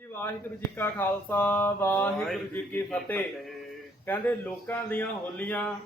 ਜੀ, ਵਾਹਿਗੁਰੂ ਜੀ ਕਾ ਖਾਲਸਾ ਵਾਹਿਗੁਰੂ ਜੀ ਕੀ ਫਤਿਹ। ਕਹਿੰਦੇ ਲੋਕਾਂ ਦੀਆਂ ਹੋਲੀਆਂ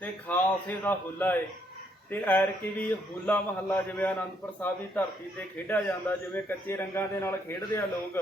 ਤੇ ਖਾਲਸੇ ਦਾ ਹੋਲਾ ਏ। ਤੇ ਐਰਕੀ ਵੀ ਹੋਲਾ ਮਹੱਲਾ ਜਿਵੇਂ ਆਨੰਦਪੁਰ ਸਾਹਿਬ ਦੀ ਧਰਤੀ ਤੇ ਖੇਡਿਆ ਜਾਂਦਾ ਜਿਵੇਂ ਕੱਚੇ ਰੰਗਾਂ ਦੇ ਨਾਲ ਖੇਡਦੇ ਆ ਲੋਕ।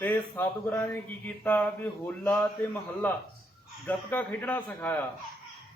ਤੇ ਸਤਿਗੁਰਾਂ ਨੇ ਕੀ ਕੀਤਾ ਵੀ ਹੋਲਾ ਤੇ ਮਹੱਲਾ ਗੱਤਕਾ ਖੇਡਣਾ ਸਿਖਾਇਆ।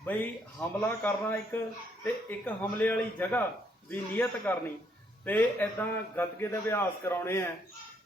ਬਈ ਹਮਲਾ ਕਰਨਾ ਇੱਕ ਤੇ ਇੱਕ ਹਮਲੇ ਵਾਲੀ ਜਗ੍ਹਾ ਵੀ ਨੀਅਤ ਕਰਨੀ। ਤੇ ਐਦਾਂ ਗੱਤਕੇ ਦਾ ਅਭਿਆਸ ਕਰਾਉਣੇ ਆ।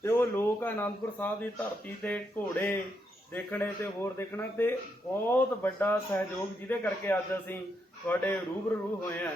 ਤੇ ਉਹ ਲੋਕ ਆਨੰਦਪੁਰ ਸਾਹਿਬ ਦੀ ਧਰਤੀ ਤੇ ਘੋੜੇ ਦੇਖਣੇ ਤੇ ਹੋਰ ਦੇਖਣਾ ਤੇ ਬਹੁਤ ਵੱਡਾ ਸਹਿਯੋਗ ਜਿਹਦੇ ਕਰਕੇ ਅੱਜ ਅਸੀਂ ਤੁਹਾਡੇ ਰੂਬਰੂ ਹੋਏ ਆ।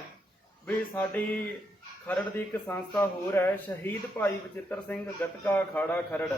ਵੀ ਸਾਡੀ ਖਰੜ ਦੀ ਇੱਕ ਸੰਸਥਾ ਹੋਰ ਹੈ, ਸ਼ਹੀਦ ਭਾਈ ਬਚਿੱਤਰ ਸਿੰਘ ਗਤਕਾ ਅਖਾੜਾ ਖਰੜ।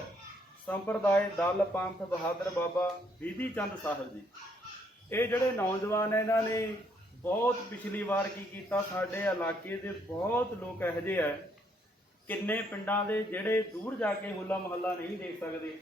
ਸੰਪਰਦਾਇ ਦਲ ਪੰਥ ਬਹਾਦਰ ਬਾਬਾ ਬੀਬੀ ਚੰਦ ਸਾਹਿਬ ਜੀ। ਇਹ ਜਿਹੜੇ ਨੌਜਵਾਨ ਹੈ ਇਹਨਾਂ ਨੇ ਬਹੁਤ ਪਿਛਲੀ ਵਾਰ ਕੀ ਕੀਤਾ, ਸਾਡੇ ਇਲਾਕੇ ਦੇ ਬਹੁਤ ਲੋਕ ਇਹੋ ਜਿਹੇ ਆ ਕਿੰਨੇ ਪਿੰਡਾਂ ਦੇ ਜਿਹੜੇ ਦੂਰ ਜਾ ਕੇ ਹੋਲਾ ਮਹੱਲਾ ਨਹੀਂ ਦੇਖ ਸਕਦੇ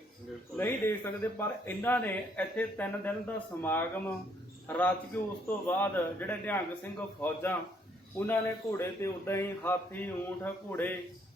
ਨਹੀਂ ਦੇਖ ਸਕਦੇ ਪਰ ਇਹਨਾਂ ਨੇ ਇੱਥੇ ਤਿੰਨ ਦਿਨ ਦਾ ਸਮਾਗਮ ਰਚ ਕੇ ਉਸ ਤੋਂ ਬਾਅਦ ਜਿਹੜੇ ਨਿਹੰਗ ਸਿੰਘ ਫੌਜਾਂ ਉਹਨਾਂ ਨੇ ਘੋੜੇ ਤੇ ਉਦਾਂ ਹੀ ਹਾਥੀ ਊਂਠ ਘੋੜੇ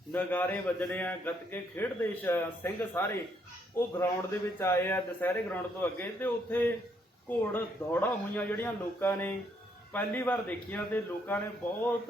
ਨਗਾਰੇ ਵੱਜਣੇ ਆ ਗੱਤਕੇ ਖੇਡਦੇ ਸਿੰਘ ਸਾਰੇ। ਉਹ ਗਰਾਊਂਡ ਦੇ ਵਿੱਚ ਆਏ ਆ ਦੁਸਹਿਰੇ ਗਰਾਊਂਡ ਤੋਂ ਅੱਗੇ ਤੇ ਉੱਥੇ ਘੋੜ ਦੌੜਾ ਹੋਈਆਂ ਜਿਹੜੀਆਂ ਲੋਕਾਂ ਨੇ ਪਹਿਲੀ ਵਾਰ ਦੇਖੀਆਂ ਤੇ ਲੋਕਾਂ ਨੇ ਬਹੁਤ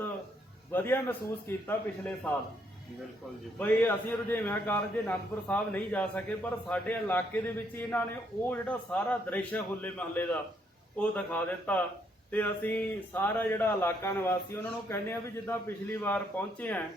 ਵਧੀਆ ਮਹਿਸੂਸ ਕੀਤਾ ਪਿਛਲੇ ਸਾਲ। ਬਿਲਕੁਲ ਜੀ। ਬਈ ਅਸੀਂ ਰੁਝੇਵਿਆਂ ਕਾਰਨ ਜੇ ਅਨੰਦਪੁਰ ਸਾਹਿਬ ਨਹੀਂ ਜਾ ਸਕੇ, ਪਰ ਸਾਡੇ ਇਲਾਕੇ ਦੇ ਵਿੱਚ ਇਹਨਾਂ ਨੇ ਉਹ ਜਿਹੜਾ ਸਾਰਾ ਦ੍ਰਿਸ਼ ਹੈ ਹੋਲੇ ਮਹੱਲੇ ਦਾ, ਉਹ ਦਿਖਾ ਦਿੱਤਾ। ਤੇ ਅਸੀਂ ਸਾਰਾ ਜਿਹੜਾ ਇਲਾਕਾ ਨਿਵਾਸੀ, ਉਹਨਾਂ ਨੂੰ ਕਹਿੰਦੇ ਆ ਵੀ ਜਿੱਦਾਂ ਪਿਛਲੀ ਵਾਰ ਪਹੁੰਚੇ ਆ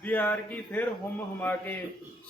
ਵੀ ਯਾਰ ਕੀ ਫਿਰ ਹੁਮ ਹੁਮਾ ਕੇ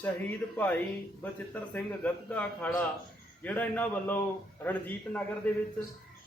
ਸ਼ਹੀਦ ਭਾਈ ਬਚਿੱਤਰ ਸਿੰਘ ਗੱਤਕਾ ਅਖਾੜਾ, ਜਿਹੜਾ ਇਹਨਾਂ ਵੱਲੋਂ ਰਣਜੀਤ ਨਗਰ ਦੇ ਵਿੱਚ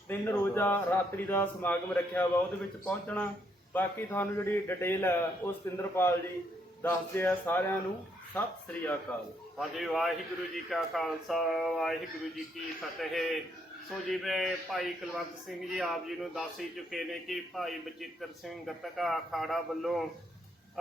ਤਿੰਨ ਰੋਜ਼ਾ ਰਾਤਰੀ ਦਾ ਸਮਾਗਮ ਰੱਖਿਆ ਵਾ, ਉਹਦੇ ਵਿੱਚ ਪਹੁੰਚਣਾ। ਬਾਕੀ ਤੁਹਾਨੂੰ ਜਿਹੜੀ ਡਿਟੇਲ ਹੈ, ਉਹ ਸਤਿੰਦਰਪਾਲ ਜੀ ਦੱਸਦੇ ਆ ਸਾਰਿਆਂ ਨੂੰ, ਸਤਿ ਸ੍ਰੀ ਅਕਾਲ। ਹਾਂਜੀ, ਵਾਹਿਗੁਰੂ ਜੀ ਕਾ ਖਾਲਸਾ, ਵਾਹਿਗੁਰੂ ਜੀ ਕੀ ਫਤਿਹ। ਸੋ ਜਿਵੇਂ ਭਾਈ ਕੁਲਵੰਤ ਸਿੰਘ ਜੀ ਆਪ ਜੀ ਨੂੰ ਦੱਸ ਹੀ ਚੁੱਕੇ ਨੇ ਕਿ ਭਾਈ ਬਚਿੱਤਰ ਸਿੰਘ ਗੱਤਕਾ ਅਖਾੜਾ ਵੱਲੋਂ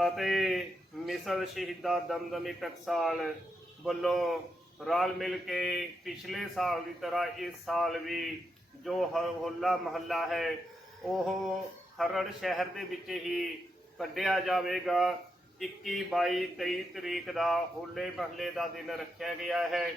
ਅਤੇ ਮਿਸਲ ਸ਼ਹੀਦਾ ਦਮਦਮੀ ਟਕਸਾਲ ਵੱਲੋਂ ਰਲ ਮਿਲ ਕੇ ਪਿਛਲੇ ਸਾਲ ਦੀ ਤਰ੍ਹਾਂ ਇਸ ਸਾਲ ਵੀ ਜੋ ਹ- ਹੋਲਾ ਮਹੱਲਾ ਹੈ, ਉਹ ਖਰੜ ਸ਼ਹਿਰ ਦੇ ਵਿੱਚ ਹੀ ਕੱਢਿਆ ਜਾਵੇਗਾ। 21 22 23 ਤਰੀਕ ਦਾ ਹੋਲੇ ਮਹੱਲੇ ਦਾ ਦਿਨ ਰੱਖਿਆ ਗਿਆ ਹੈ।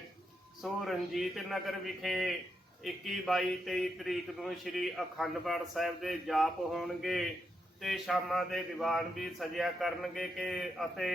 ਸੋ ਰਣਜੀਤ ਨਗਰ ਵਿਖੇ 21 22 23 ਤਰੀਕ ਨੂੰ ਸ੍ਰੀ ਅਖੰਡ ਪਾਠ ਸਾਹਿਬ ਦੇ ਜਾਪ ਹੋਣਗੇ ਤੇ ਸ਼ਾਮਾਂ ਦੇ ਦੀਵਾਨ ਵੀ ਸਜਿਆ ਕਰਨਗੇ ਕਿ ਅਤੇ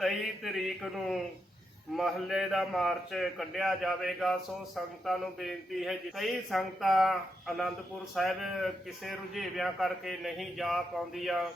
23 ਤਰੀਕ ਨੂੰ ਮਹੱਲੇ ਦਾ ਮਾਰਚ ਕੱਢਿਆ ਜਾਵੇਗਾ। ਸੋ ਸੰਗਤਾਂ ਨੂੰ ਬੇਨਤੀ ਹੈ ਜੀ, ਕਈ ਸੰਗਤਾਂ ਅਨੰਦਪੁਰ ਸਾਹਿਬ ਕਿਸੇ ਰੁਝੇਵਿਆਂ ਕਰਕੇ ਨਹੀਂ ਜਾ ਪਾਉਂਦੀਆਂ।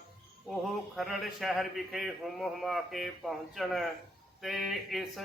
ਉਹ ਖਰੜ ਸ਼ਹਿਰ ਵਿਖੇ ਹੁਮ ਹੁਮਾ ਕੇ ਪਹੁੰਚਣ ਤੇ ਇਸ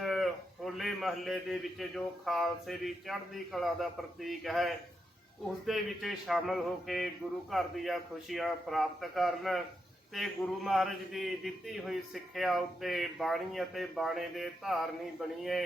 ਹੋਲੇ ਮਹੱਲੇ ਦੇ ਵਿੱਚ ਜੋ ਖਾਲਸੇ ਦੀ ਚੜ੍ਹਦੀ ਕਲਾ ਦਾ ਪ੍ਰਤੀਕ ਹੈ, ਉਸ ਦੇ ਵਿੱਚ ਸ਼ਾਮਲ ਹੋ ਕੇ ਗੁਰੂ ਘਰ ਦੀਆਂ ਖੁਸ਼ੀਆਂ ਪ੍ਰਾਪਤ ਕਰਨ ਤੇ ਗੁਰੂ ਮਹਾਰਾਜ ਦੀ ਦਿੱਤੀ ਹੋਈ ਸਿੱਖਿਆ ਉੱਤੇ ਬਾਣੀ ਅਤੇ ਬਾਣੇ ਦੇ ਧਾਰਨੀ ਬਣੀਏ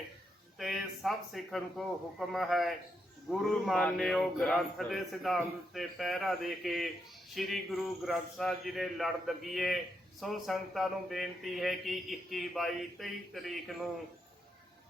ਤੇ ਸਭ ਸਿੱਖਣ ਕੋ ਹੁਕਮ ਹੈ। ਗੁਰੂ ਮਾਨਿਓ ਗ੍ਰੰਥ ਦੇ ਸਿਧਾਂਤ ਤੇ ਪਹਿਰਾ ਦੇ ਕੇ ਸ੍ਰੀ ਗੁਰੂ ਗ੍ਰੰਥ ਸਾਹਿਬ ਜੀ ਦੇ ਲੜ ਲੱਗੀਏ ਸੋ ਸੰਗਤਾਂ ਨੂੰ ਬੇਨਤੀ ਹੈ ਕਿ 21 22 23 ਤਰੀਕ ਨੂੰ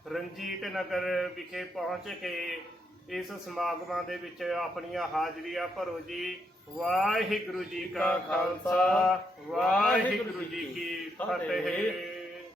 ਰਣਜੀਤ ਨਗਰ ਵਿਖੇ ਪਹੁੰਚ ਕੇ ਇਸ ਸਮਾਗਮਾਂ ਦੇ ਵਿੱਚ ਆਪਣੀਆਂ ਹਾਜ਼ਰੀਆਂ ਭਰੋ ਜੀ। ਵਾਹਿਗੁਰੂ ਜੀ ਕਾ ਖਾਲਸਾ, ਵਾਹਿਗੁਰੂ ਜੀ ਕੀ ਫਤਿਹ।